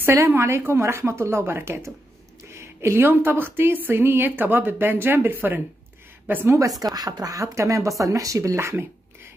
السلام عليكم ورحمة الله وبركاته. اليوم طبختي صينية كباب باذنجان بالفرن. بس مو بس حط رح أحط كمان بصل محشي باللحمة.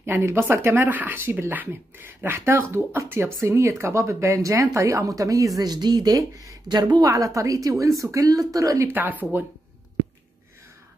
يعني البصل كمان رح أحشيه باللحمة. رح تاخدوا أطيب صينية كباب باذنجان طريقة متميزة جديدة. جربوها على طريقتي وانسوا كل الطرق اللي بتعرفوهم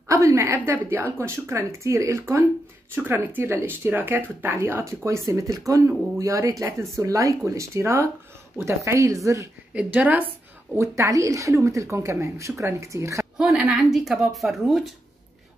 قبل ما أبدأ بدي أقول لكم شكرا كثير لكم شكرا كثير للاشتراكات والتعليقات الكويسة مثلكم ويا ريت لا تنسوا اللايك والاشتراك. وتفعيل زر الجرس والتعليق الحلو مثلكم كمان. شكرا كثير هون أنا عندي كباب فروج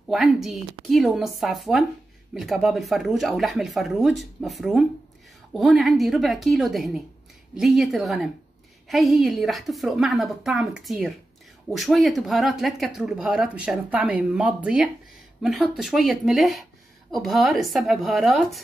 وعندي كيلو ونص عفوا من الكباب الفروج أو لحم الفروج مفروم. وهون عندي ربع كيلو دهنة لية الغنم. هي هي اللي راح تفرق معنا بالطعم كتير. وشوية بهارات لا تكتروا البهارات مشان الطعمة ما تضيع. بنحط شوية ملح بهار السبع بهارات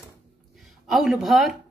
أو البهار.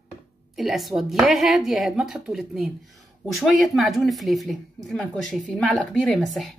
الأسود. يا هاد يا هاد ما تحطوا الاثنين. وشوية معجون فليفلة مثل ما نكون شايفين. معلقة كبيرة مسح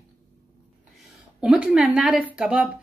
ومثل ما بنعرف كباب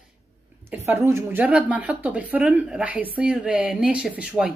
الفروج مجرد ما نحطه بالفرن راح يصير ناشف شوي.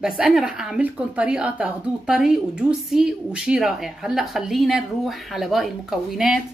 بس أنا راح أعمل لكم طريقة تاخذوه طري وجوسي وشي رائع. هلأ خلينا نروح على باقي المكونات.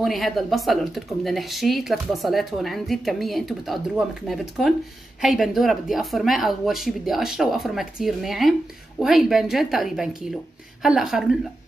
هون هذا البصل قلت لكم بدنا نحشيه. ثلاث بصلات هون عندي. الكمية أنتم بتقدروها مثل ما بدكم. هي بندورة بدي افرمها أول شيء بدي اقشره وافرمها كثير ناعم. وهي الباذنجان تقريبا كيلو. هلأ.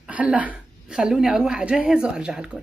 هلأ خلوني أروح أجهز وأرجع لكم.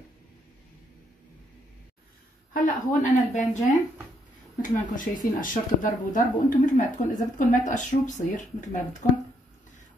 هلأ هون أنا الباذنجان مثل ما انكم شايفين قشرت ضرب وضرب. وأنتم مثل ما بدكم إذا بدكم ما تقشروا بصير مثل ما بدكم.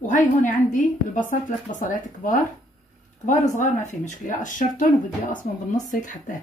وهي هون عندي البصل. ثلاث بصلات كبار. كبار صغار ما في مشكلة. قشرتهم وبدي أقسمهم بالنص هيك حتى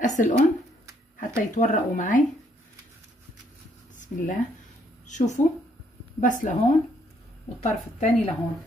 أسلقهم حتى يتورقوا معي. بسم الله. شوفوا بس لهون والطرف الثاني لهون.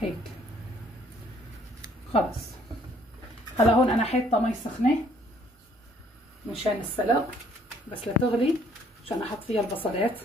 هيك. خلص. هلا هون أنا حاطة مي سخنة مشان السلق بس لتغلي عشان أحط فيها البصلات.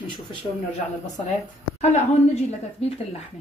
بنشوف شلون نرجع للبصلات. هلا هون نجي لتتبيلة اللحمة.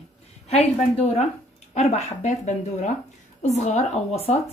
هاي البندورة أربع حبات بندورة صغار أو وسط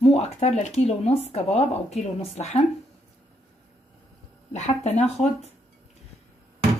مو أكتر للكيلو ونص كباب أو كيلو ونص لحم. لحتى ناخد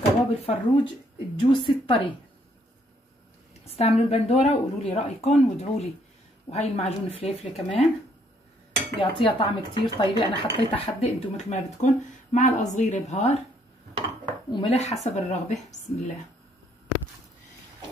كباب الفروج الجوسي الطري. استعملوا البندورة وقولوا لي رأيكم وادعوا لي. وهي المعجون فليفلة كمان. بيعطيها طعم كتير طيبة. أنا حطيتها حده أنتم مثل ما بدكم معلقه صغيره بهار وملح حسب الرغبة. بسم الله.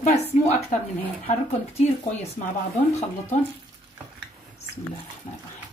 بس مو أكتر من هيك. نحركهم كتير كويس مع بعضهم. خلطهم. بسم الله الرحمن الرحيم.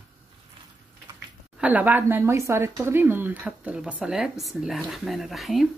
هلا بعد ما المي صارت تغلي بنحط البصلات. بسم الله الرحمن الرحيم.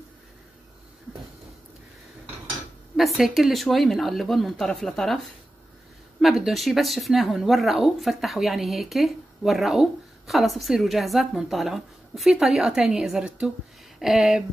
بس هيك كل شوي بنقلبهم من طرف لطرف. ما بدهم شي بس شفناهم ورقوا. فتحوا يعني هيك ورقوا. خلص بصيروا جاهزات بنطالعهم. وفي طريقة تانية إذا ردتوا آه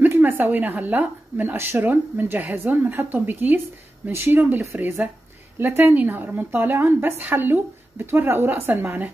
مثل ما سوينا هلا بنقشرهم بنجهزهم بنحطهم بكيس بنشيلهم بالفريزر. لتاني نهار بنطالعهم بس حلوا بتورقوا راسا معنا.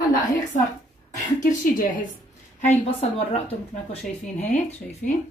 هلا هيك صار. كل شيء جاهز. هاي البصل ورقته مثل ما انكم شايفين هيك شايفين؟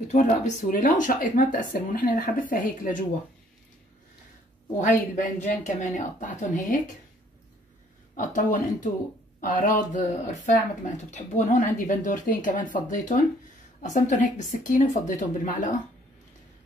بتورق بسهوله لو شقت ما بتاثر مو نحن رح نبثها هيك لجوا. وهي الباذنجان كمان قطعتهم هيك. قطعوهم انتو أعراض رفاع مثل ما انتو بتحبون. هون عندي بندورتين كمان فضيتهم. قسمتهم هيك بالسكينة وفضيتهم بالمعلقة.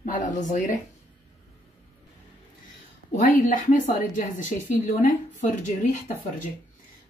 معلقة الصغيره وهي اللحمة صارت جاهزة. شايفين لونها؟ فرجة ريحتها فرجة.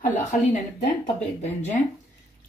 هلأ خلينا نبدأ نطبق الباذنجان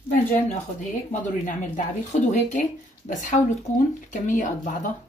الباذنجان بناخذ هيك. ما ضروري نعمل دعبي خذوا هيك بس حاولوا تكون الكمية قد بعضها.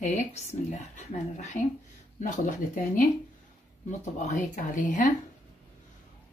هيك. بسم الله الرحمن الرحيم. بناخذ وحدة ثانية بنطبقها هيك عليها.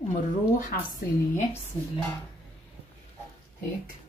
وبنروح على الصينية. بسم الله. هيك.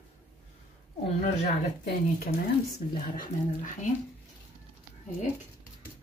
وبنرجع للثانيه كمان. بسم الله الرحمن الرحيم. هيك.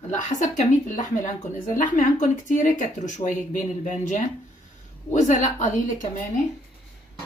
هلا حسب كمية اللحمه اللي عندكم إذا اللحمه عندكم كثيره كتروا شوي هيك بين الباذنجان وإذا لا قليلة كمان.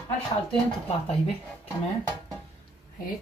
هالحالتين تطلع طيبة كمان. هيك.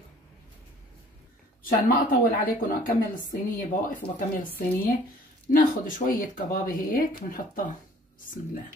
مشان ما أطول عليكم وأكمل الصينية بوقف وبكمل الصينية ناخذ شوية كبابة هيك بنحطها بسم الله.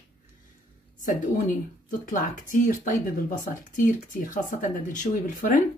صدقوني بتطلع كتير طيبة بالبصل كتير كتير خاصة إذا بنشوي بالفرن.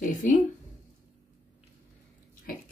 شايفين؟ هيك.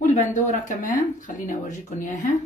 والبندورة كمان خليني اورجيكم إياها.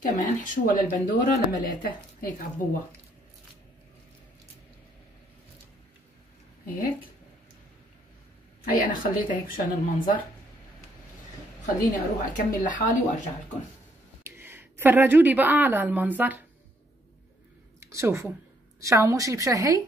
كمان حشوها للبندورة لملاتها هيك عبوها هيك. هي أنا خليتها هيك مشان المنظر. خليني أروح أكمل لحالي وأرجع لكم تفرجوا لي بقى على المنظر. شوفوا شو شي بشهي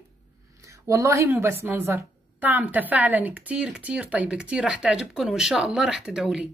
والله مو بس منظر طعمته فعلا كتير كتير طيب كتير رح تعجبكم وإن شاء الله رح تدعوا لي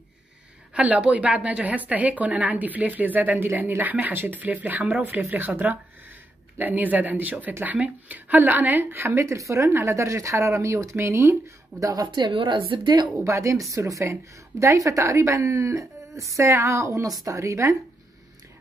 هلأ أبوي بعد ما جهزتها هيك هون أنا عندي فليفلة زاد عندي لأني لحمة حشيت فليفلة حمراء وفليفلة خضراء لأني زاد عندي شقفه لحمة. هلأ أنا حميت الفرن على درجة حرارة 180 وبدي أغطيها بورق الزبدة وبعدين بالسلوفان. بدايفه تقريبا ساعة ونص تقريبا.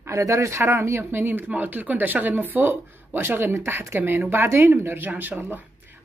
على درجة حرارة 180 مثل ما قلت لكم بدي اشغل من فوق واشغل من تحت كمان. وبعدين بنرجع إن شاء الله.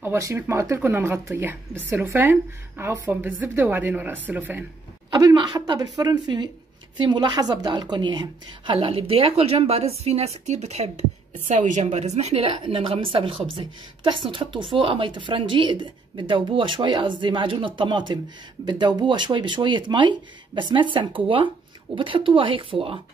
أول شيء مثل ما قلت لكم نغطيها بالسلوفان عفوا بالزبدة وبعدين ورق السلوفان. قبل ما أحطها بالفرن في في ملاحظة بدي أقول لكم إياها. هلأ اللي بده ياكل جنبها رز في ناس كثير بتحب تساوي جنبها رز. نحن لا بدنا نغمسها بالخبزة. بتحسنوا تحطوا فوقها مي فرنجي بتذوبوها شوي قصدي معجون الطماطم. بتذوبوها شوي بشوية مي بس ما تسمكوها وبتحطوها هيك فوقها.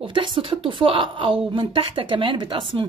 وبتحسوا تحطوا فوقها أو من تحتها كمان بتقسموا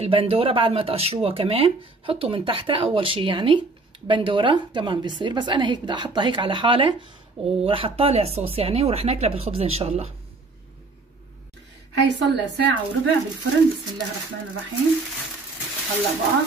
البندورة بعد ما تقشروها كمان حطوا من تحتها أول شيء يعني بندورة كمان بيصير. بس أنا هيك بدي أحطها هيك على حاله وراح اطالع الصوص يعني وراح ناكلها بالخبز إن شاء الله. هاي صار لها ساعة وربع بالفرن. بسم الله الرحمن الرحيم. هلا بقى.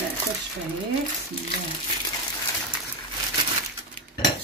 بقشفها هيك. بسم الله.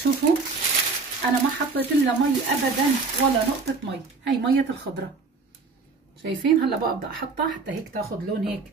شوفوا. أنا ما حطيت لها مي ابدا ولا نقطة مي. هاي مية الخضرة. شايفين؟ هلأ بقى بدي أحطها حتى هيك تاخذ لون هيك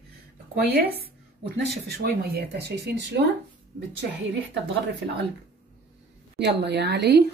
كويس وتنشف شوي مياتها. شايفين شلون؟ بتشهي ريحتها بتغرف القلب. يلا يا علي.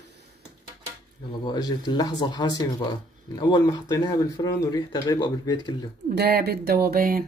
يلا بقى إجت اللحظة الحاسمة بقى. من أول ما حطيناها بالفرن وريحتها غيبقى بالبيت كله. دابت ذوبان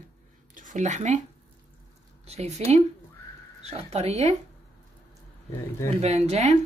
شوفوا اللحمة. شايفين؟ إلهي. والباذنجان.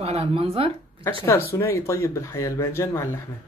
شوفوا على المنظر؟ أكثر ثنائي طيب بالحياة الباذنجان مع اللحمة.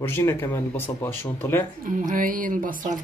ورجينا كمان البصل بقى شلون طلع. وهي البصل.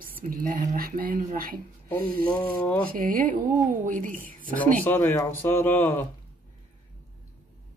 بسم الله الرحمن الرحيم. الله. شايف أوه إيدي سخنة. العصارة يا عصارة.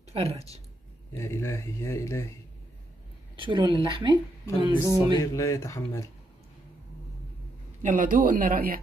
تفرج. يا إلهي يا إلهي. شو لون اللحمة؟ منظومة. الصغير لا يتحمل. يلا دوق لنا رأيك.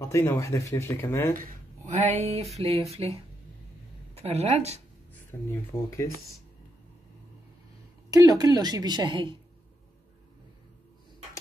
أعطينا وحدة فليفلة كمان. وهي فليفلة. تفرج. استني نفوكس. كله كله شي بشهي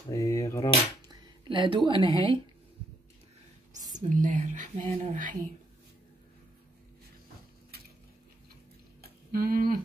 اي غرام. لا دوق أنا هاي بسم الله الرحمن الرحيم. مم.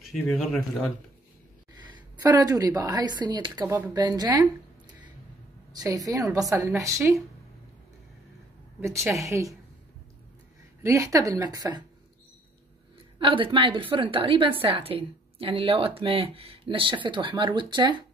شي بيغرف القلب. فرجوا لي بقى. هاي صينية الكباب الباذنجان شايفين والبصل المحشي بتشهي. ريحتها بالمكفى. أخذت معي بالفرن تقريبا ساعتين. يعني لو وقت ما نشفت وحمر وجهها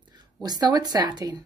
واستوت ساعتين.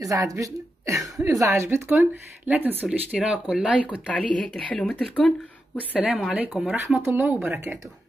إذا عجبت إذا عجبتكم لا تنسوا الاشتراك واللايك والتعليق هيك الحلو مثلكم. والسلام عليكم ورحمة الله وبركاته.